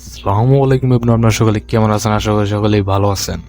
আসসালামু আলাইকুম আপনার সকলে কেমন আছেন? আশা করি সকলেই ভালো আছেন।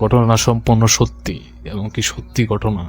ঘটনা সম্পূর্ণ সত্যি এবং কি সত্যি ঘটনা,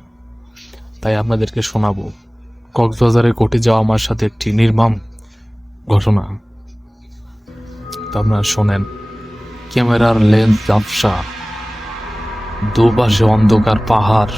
তাই আপনাদেরকে শোনাবো। কক্সবাজারে ঘটে যাওয়া আমার সাথে একটি নির্মম ঘটনা। তো আপনারা শোনেন, ক্যামেরার লেন্স ঝাপসা দুপাশে অন্ধকার পাহাড়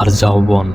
আর যাওবন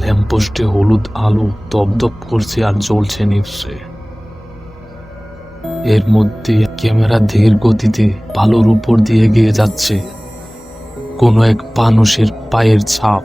ল্যাম্পোস্টে হলুদ আলো দপদপ করছে আর জ্বলছে নিভছে এর মধ্যে ক্যামেরা ধীর গতিতে বালুর উপর দিয়ে এগিয়ে যাচ্ছে। কোনো এক মানুষের পায়ের ছাপ,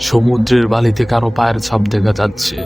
সমুদ্রের বালিতে কারও পায়ের ছাপ দেখা যাচ্ছে।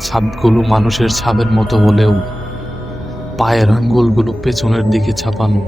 ছাপগুলো মানুষের ছাপের মতো হলেও পায়ের আঙ্গুলগুলো পেছনের দিকে ছাপানো।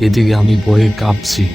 এদিকে আমি বয়ে কাঁপছি।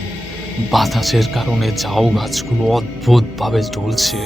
বাতাসের কারণে ঝাউ গাছগুলো অদ্ভুত ভাবে ঢলছে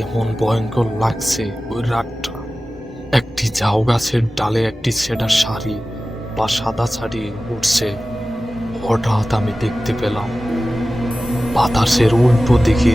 এমন ভয়ঙ্কর লাগছে ওই রাতটা। একটি ঝাউ গাছের ডালে একটি সেটা শাড়ি বা সাদা শাড়ি উঠছে। হঠাৎ আমি দেখতে পেলাম, বাতাসের উল্টো দিকে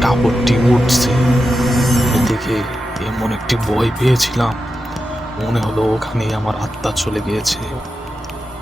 কাপড়টি উঠছে। এদিকে এমন একটি ভয় পেয়েছিলাম, মনে হলো ওখানে আমার আত্মা চলে গিয়েছে।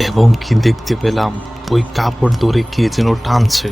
এবং কি দেখতে পেলাম, ওই কাপড় ধরে কে যেন টানছে।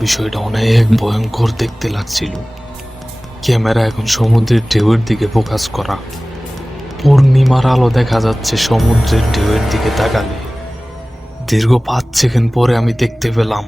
বিষয়টা অনেক ভয়ঙ্কর দেখতে লাগছিল। ক্যামেরা এখন সমুদ্রের ঢেউয়ের দিকে ফোকাস করা। পূর্ণিমার আলো দেখা যাচ্ছে সমুদ্রের ঢেউয়ের দিকে তাকালে। দীর্ঘ পাঁচ সেকেন্ড পরে আমি দেখতে পেলাম,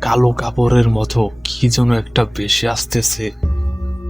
কালো কাপড়ের মতো কি যেন একটা বেশি আসতেছে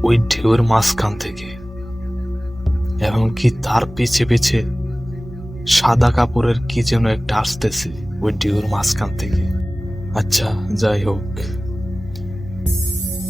ওই ঢেউয়ের মাঝখান থেকে। এমনকি তার পিছে পিছে সাদা কাপড়ের কি যেন একটা আসতেছে ওই ঢেউয়ের মাঝখান থেকে। আচ্ছা যাই হোক।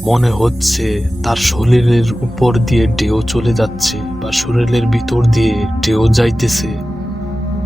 মনে হচ্ছে তার শরীরের উপর দিয়ে ঢেউ চলে যাচ্ছে বা শরীরের ভিতর দিয়ে ঢেউ যাইতেছে।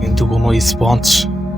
কিন্তু কোনো স্পঞ্জ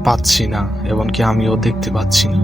পাচ্ছি না, এমনকি আমিও দেখতে পাচ্ছি না।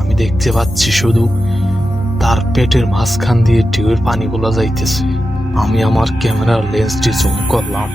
আমি দেখতে পাচ্ছি শুধু তার পেটের মাঝখান দিয়ে ঢেউয়ের পানিগুলো যাইতেছে। আমি আমার ক্যামেরার লেন্সটি জুম করলাম।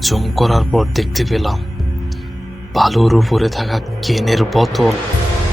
জুম করার পর দেখতে পেলাম বালুর উপরে থাকা কেনের বোতল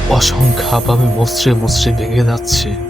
অসংখ্যভাবে মুচড়ে মুচড়ে ভেঙে যাচ্ছে।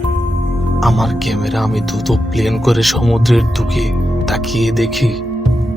আমার ক্যামেরা আমি দ্রুত প্লেন করে সমুদ্রের দিকে তাকিয়ে দেখি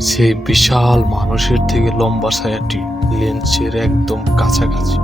সেই বিশাল মানুষের থেকে লম্বা ছায়াটি লেন্সের একদম কাছাকাছি।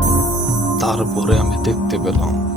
তারপরে আমি দেখতে পেলাম,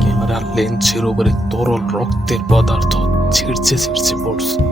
ক্যামেরার লেন্সের উপরে তরল রক্তের পদার্থ ছিঁড়ছে ছিঁড়ছে পড়ছে।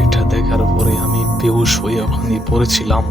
এটা দেখার পরে আমি বেহুশ হয়ে ওখানে পড়েছিলাম।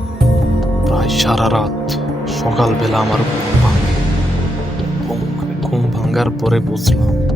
প্রায় সারা রাত সকালবেলা আমার ঘুম ভাঙে। ঘুম- ভাঙার পরে বুঝলাম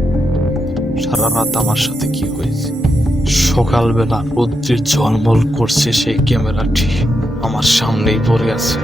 সারা রাত আমার সাথে কি হয়েছে? সকালবেলা রৌদ্রের ঝলমল করছে সেই ক্যামেরাটি আমার সামনেই পড়ে আছে।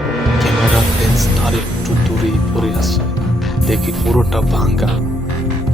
ক্যামেরার লেন্স তার একটু দূরেই পড়ে আছে। দেখি পুরোটা ভাঙ্গা।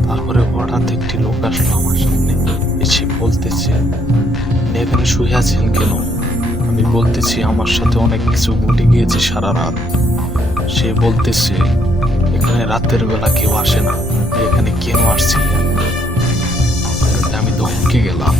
তারপরে হঠাৎ একটি লোক আসলো আমার সামনে। এসে বলতেছে এখানে শুয়ে আছেন কেন? আমি বলতেছি, আমার সাথে অনেক কিছু ঘটে গিয়েছে সারা রাত। সে বলতেছে, এখানে রাতের বেলা কেউ আসে না। এখানে কেন আসছিলেন ধমকে গেলাম।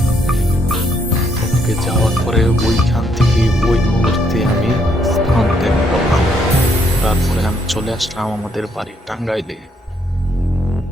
ধমকে যাওয়ার পরে ওইখান থেকে ওই মুহূর্তে আমি স্থান ত্যাগ করলাম। তারপরে আমি চলে আসলাম আমাদের বাড়ি টাঙ্গাইলে।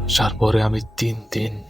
আসার পরে আমি তিন দিন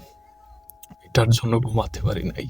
এটার জন্য ঘুমাতে পারি নাই।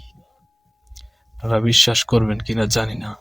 আপনারা বিশ্বাস করবেন কিনা জানি না।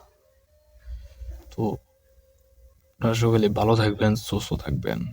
তো আপনারা সকলে ভালো থাকবেন, সুস্থ থাকবেন।